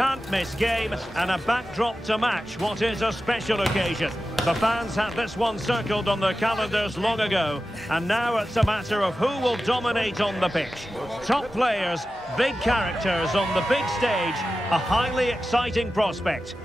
can't-miss game and a backdrop to match what is a special occasion. The fans had this one circled on their calendars long ago, and now it's a matter of who will dominate on the pitch. Top players, big characters on the big stage, a highly exciting prospect.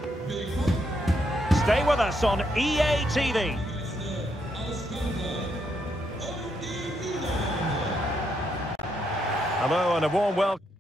Stay with us on EA TV. Hello and a warm welcome.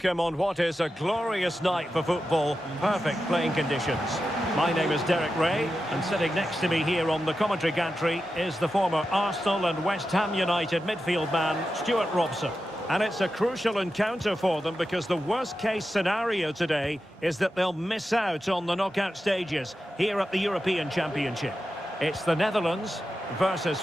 Come on what is a glorious night for football. Perfect playing conditions. My name is Derek Ray, and sitting next to me here on the commentary gantry is the former Arsenal and West Ham United midfield man, Stuart Robson. And it's a crucial encounter for them because the worst-case scenario today is that they'll miss out on the knockout stages here at the European Championship. It's the Netherlands versus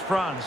France.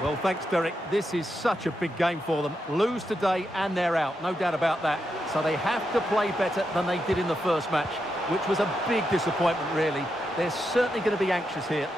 Well, thanks, Derek. This is such a big game for them. Lose today and they're out, no doubt about that. So they have to play better than they did in the first match, which was a big disappointment, really. They're certainly going to be anxious here.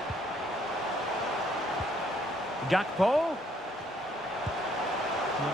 Gakpo.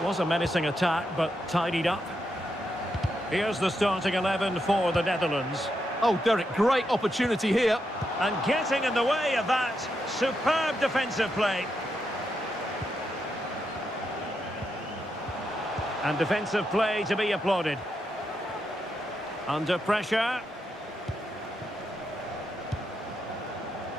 It was a menacing attack, but tidied up. Here's the starting 11 for the Netherlands. Oh, Derek, great opportunity here. And getting in the way of that, superb defensive play. And defensive play to be applauded. Under pressure.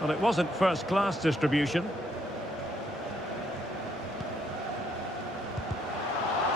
Well, it wasn't first-class distribution.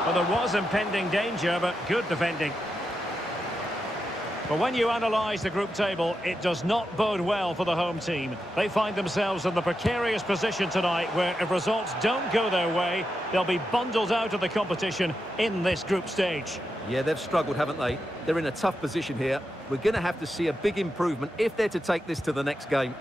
Well, there was impending danger, but good defending. But when you analyse the group table, it does not bode well for the home team. They find themselves in the precarious position tonight where if results don't go their way, they'll be bundled out of the competition in this group stage. Yeah, they've struggled, haven't they? They're in a tough position here. We're going to have to see a big improvement if they're to take this to the next game.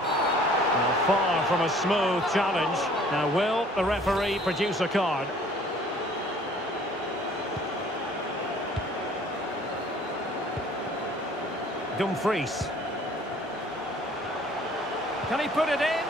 Well, far from a smooth challenge. Now, will the referee produce a card? Dumfries. Can he put it in?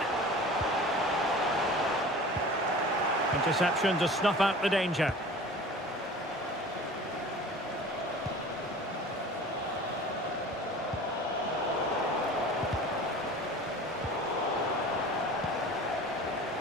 Interception to snuff out the danger.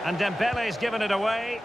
And Dembele's given it away.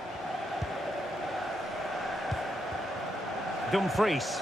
Dumfries.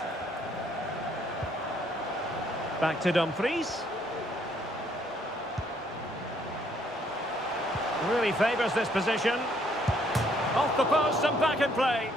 Back to Dumfries. Really favours this position. Off the post and back in play.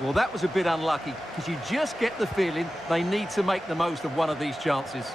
Well, that was a bit unlucky, because you just get the feeling they need to make the most of one of these chances.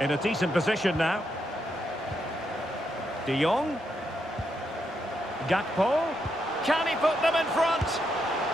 In a decent position now. De Jong. Gakpo. Can he put them in front?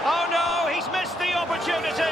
Oh no, he's missed the opportunity.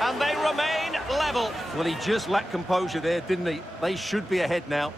And they remain level. Well, he just lacked composure there, didn't he? They should be ahead now.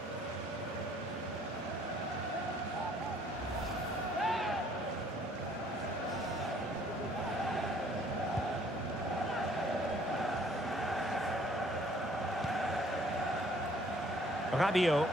Rabiot.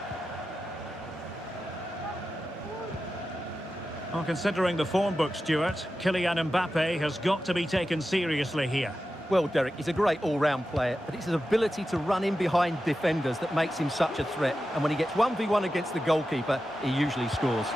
Well, considering the form book, Stuart, Kylian Mbappe has got to be taken seriously here. Well, Derek, he's a great all-round player, but it's his ability to run in behind defenders that makes him such a threat. And when he gets 1v1 against the goalkeeper, he usually scores.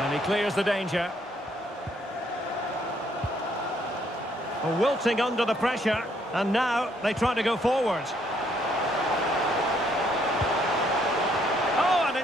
And he clears the danger. Wilting under the pressure, and now they try to go forward. Oh, an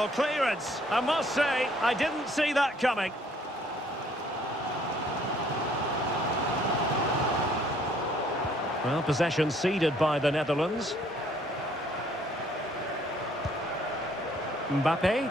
incredible clearance. I must say, I didn't see that coming. Well, possession ceded by the Netherlands. Mbappe.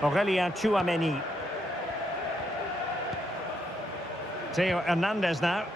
Aurelien Tchouameni. Theo Hernandez now.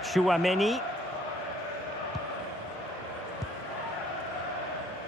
Tchouameni.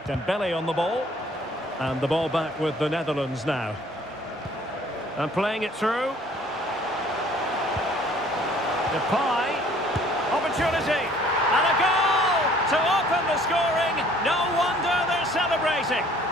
Dembele on the ball. And the ball back with the Netherlands now. And playing it through. Depay. Opportunity. And a goal to open the scoring. No wonder they're celebrating.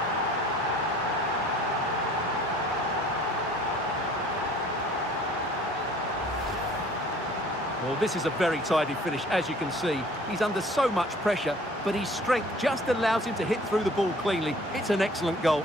Well, this is a very tidy finish, as you can see. He's under so much pressure, but his strength just allows him to hit through the ball cleanly. It's an excellent goal.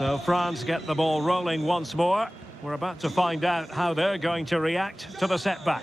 So France get the ball rolling once more. We're about to find out how they're going to react to the setback.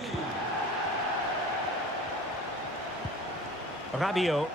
Rabiot.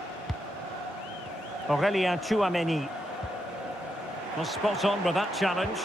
Aurelien Tchouameni. Was spot on with that challenge.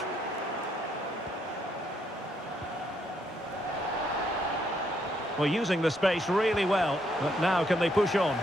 Well, using the space really well, but now can they push on?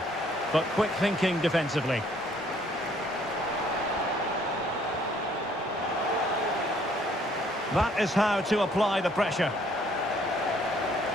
But quick thinking defensively. That is how to apply the pressure.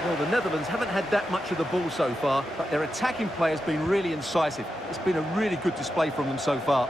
Well, the Netherlands haven't had that much of the ball so far, but their attacking play has been really incisive. It's been a really good display from them so far.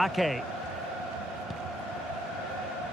Ake.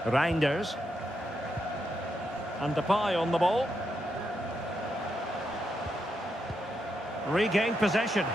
Reijnders. And Depay on the ball. Regain possession.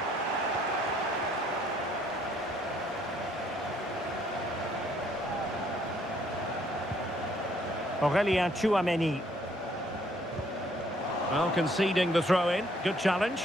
Aurelien Tchouameni. Well, conceding the throw-in. Good challenge.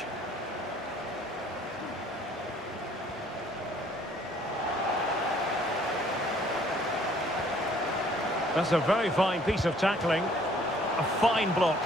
That's a very fine piece of tackling. A fine block.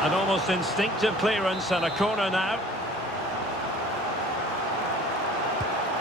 An almost instinctive clearance and a corner now.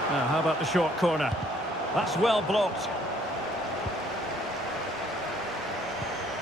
Now, how about the short corner? That's well blocked.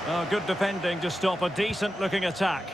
Oh, good defending to stop a decent-looking attack.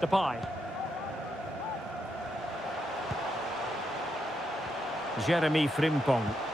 Depay. Jeremy Frimpong.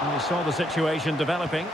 And we saw the situation developing.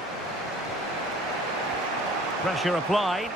Pressure applied.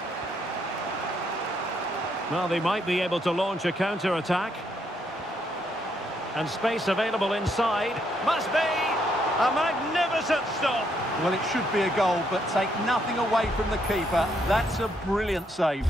Well, they might be able to launch a counter-attack. And space available inside. Must be a magnificent stop. Well, it should be a goal, but take nothing away from the keeper. That's a brilliant save.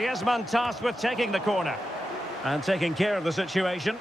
Griezmann tasked with taking the corner. And taking care of the situation.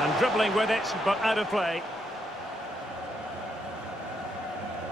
And dribbling with it, but out of play.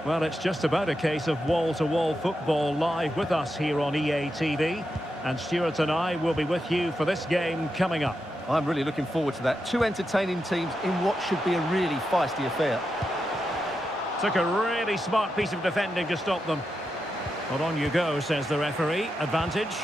Well, it's just about a case of wall-to-wall -wall football live with us here on EA TV. And Stuart and I will be with you for this game coming up. I'm really looking forward to that. Two entertaining teams in what should be a really feisty affair. Took a really smart piece of defending to stop them. Well, on you go, says the referee. Advantage.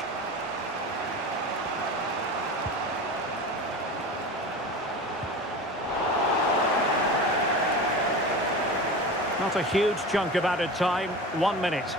Not a huge chunk of added time. One minute.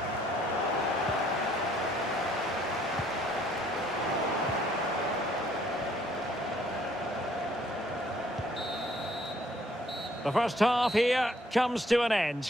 The first half here comes to an end.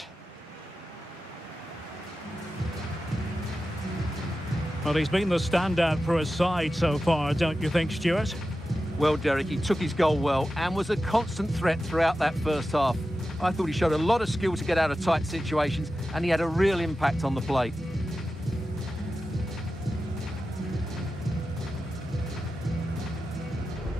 Well, he's been the standout for his side so far, don't you think, Stuart? Well, Derek, he took his goal well and was a constant threat throughout that first half. I thought he showed a lot of skill to get out of tight situations and he had a real impact on the play.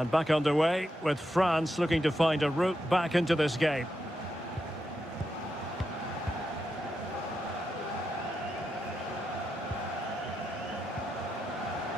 And back underway with France looking to find a route back into this game.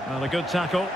And a good tackle.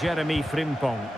Jeremy Frimpong.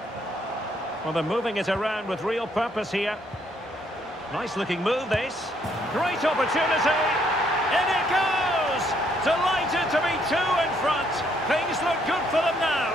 Well, they're moving it around with real purpose here. Nice looking move, this. Great opportunity. In it goes! Delighted to be two in front. Things look good for them now.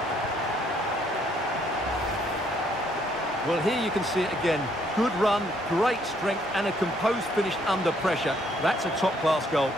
Well, here you can see it again. Good run, great strength, and a composed finish under pressure. That's a top-class goal.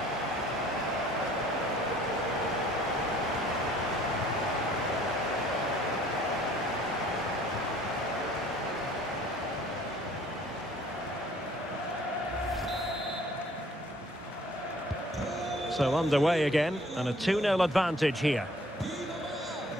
So underway again, and a 2-0 advantage here.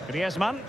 Griezmann.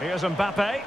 Here's Mbappe.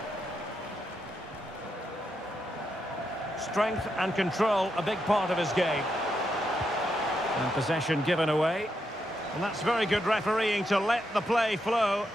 Strength and control, a big part of his game. And possession given away. And that's very good refereeing to let the play flow.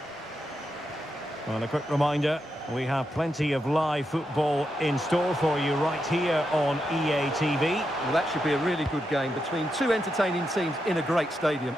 Well, a quick reminder, we have plenty of live football in store for you right here on EA TV. Well, that should be a really good game between two entertaining teams in a great stadium.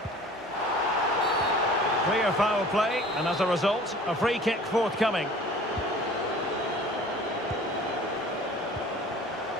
Clear foul play, and as a result, a free kick forthcoming.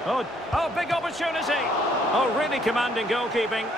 Oh, oh, big opportunity! Oh, really commanding goalkeeping.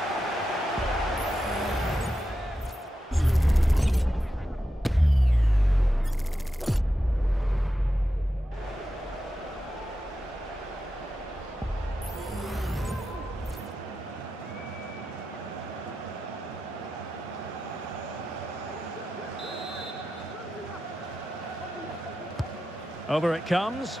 Over it comes.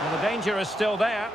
And the danger is still there.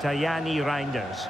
Tijjani Reijnders.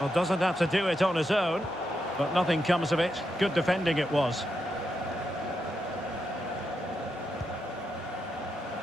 Well, doesn't have to do it on his own, but nothing comes of it. Good defending it was.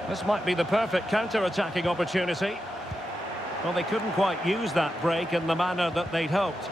This might be the perfect counter-attacking opportunity. Well, they couldn't quite use that break in the manner that they'd hoped.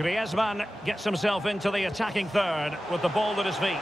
Griezmann gets himself into the attacking third with the ball at his feet.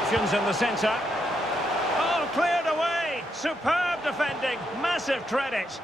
Options in the centre. Oh, cleared away! Superb defending, massive credit.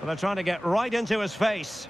But they're trying to get right into his face.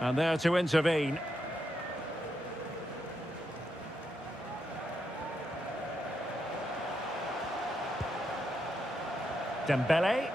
And there to intervene. Dembele.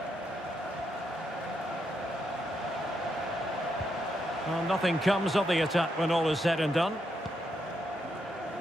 Well, nothing comes of the attack when all is said and done.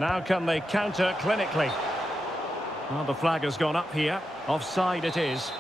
Now can they counter clinically? Well, the flag has gone up here. Offside it is.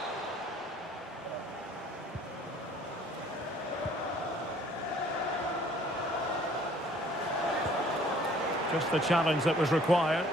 Just the challenge that was required.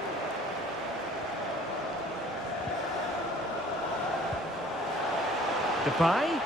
Depay.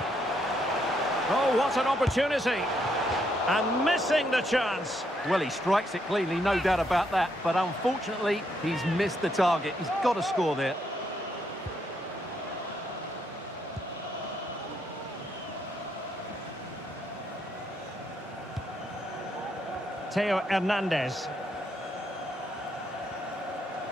Oh, what an opportunity. And missing the chance. Well, he strikes it cleanly, no doubt about that. But unfortunately, he's missed the target. He's got to score there. Theo Hernandez.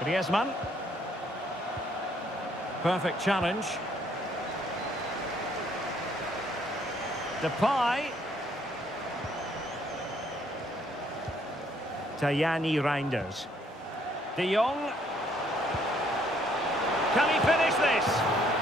Griezmann. Perfect challenge. Depay. Tijjani Reijnders. De Jong. Can he finish this?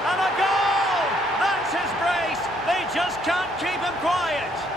And a goal! That's his brace! They just can't keep him quiet!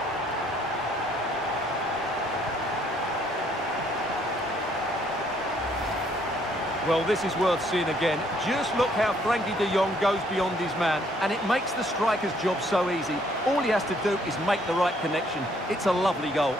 Well, this is worth seeing again. Just look how Frenkie de Jong goes beyond his man, and it makes the striker's job so easy. All he has to do is make the right connection. It's a lovely goal.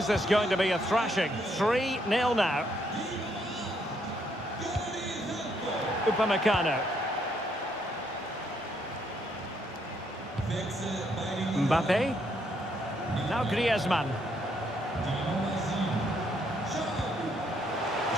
Is this going to be a thrashing? 3-0 now. Upamecano. Mbappe. Now Griezmann.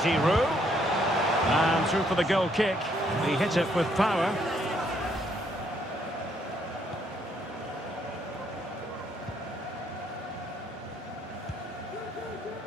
Giroud. And through for the goal kick. He hit it with power.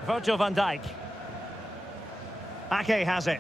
Virgil van Dijk. Ake has it.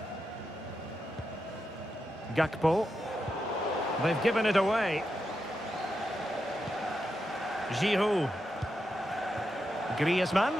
Gakpo. They've given it away. Giroud. Griezmann.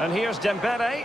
And here's Dembele.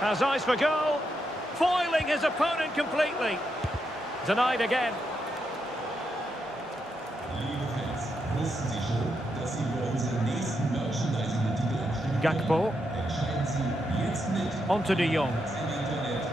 Has eyes for goal. Foiling his opponent completely. Denied again. Gakpo. Entscheiden Sie jetzt mit On to De Jong. Internet.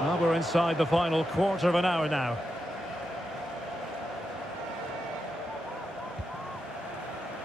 Well, we're inside the final quarter of an hour now.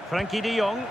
Frenkie de Jong.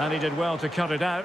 And he did well to cut it out.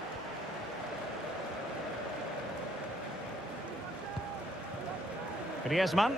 Griezmann.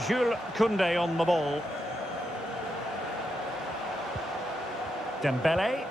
Jules Koundé on the ball. Dembele.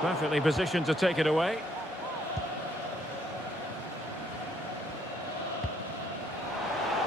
Perfectly positioned to take it away.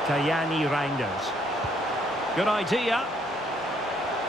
Tijjani Reijnders. Good idea.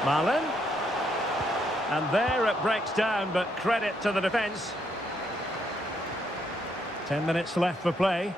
Marlin. And there it breaks down, but credit to the defence. Ten minutes left for play.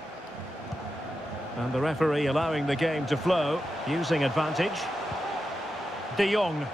And the referee allowing the game to flow, using advantage. De Jong.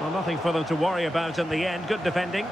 Well, nothing for them to worry about in the end. Good defending.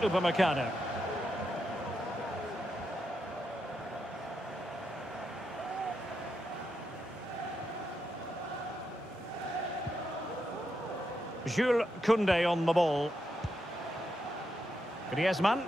Upamecano. Jules Koundé on the ball. Griezmann.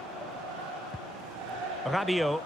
Rabiot.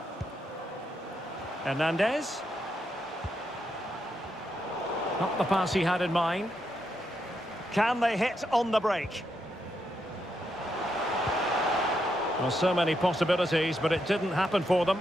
Hernandez. Not the pass he had in mind. Can they hit on the break? Well, so many possibilities, but it didn't happen for them.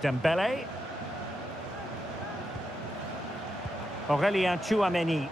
Dembele. Aurélien Tchouameni.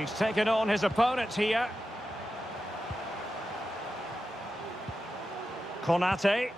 He's taken on his opponent here. Konate.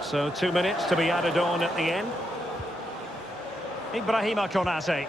So two minutes to be added on at the end. Ibrahima Konate.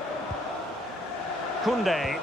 Koundé.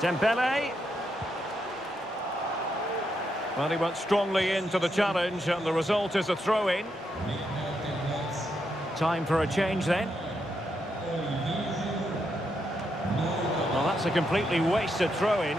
Dembele. Well, he went strongly into the challenge, and the result is a throw-in. Time for a change then. Well, that's a completely wasted throw-in.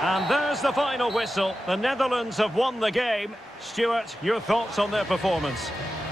And there's the final whistle. The Netherlands have won the game. Stuart, your thoughts on their performance?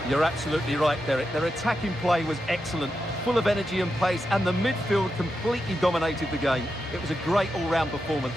You're absolutely right, Derek. Their attacking play was excellent, full of energy and pace, and the midfield completely dominated the game. It was a great all-round performance.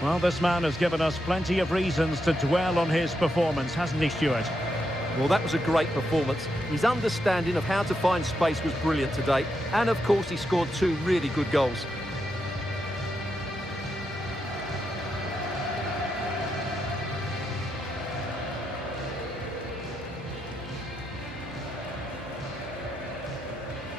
Well, this man has given us plenty of reasons to dwell on his performance, hasn't he, Stuart? Well, that was a great performance. His understanding of how to find space was brilliant today. And, of course, he scored two really good goals.